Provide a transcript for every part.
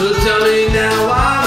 So tell me now why.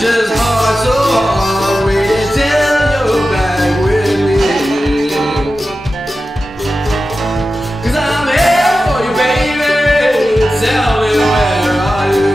just hard, so hard, waiting till you're back with I'm here for you, baby. Tell me where are you?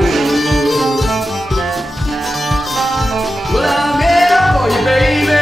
Well, I'm here for you, baby.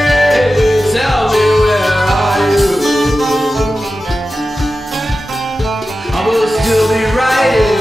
Tell me where are you? I will still be writing.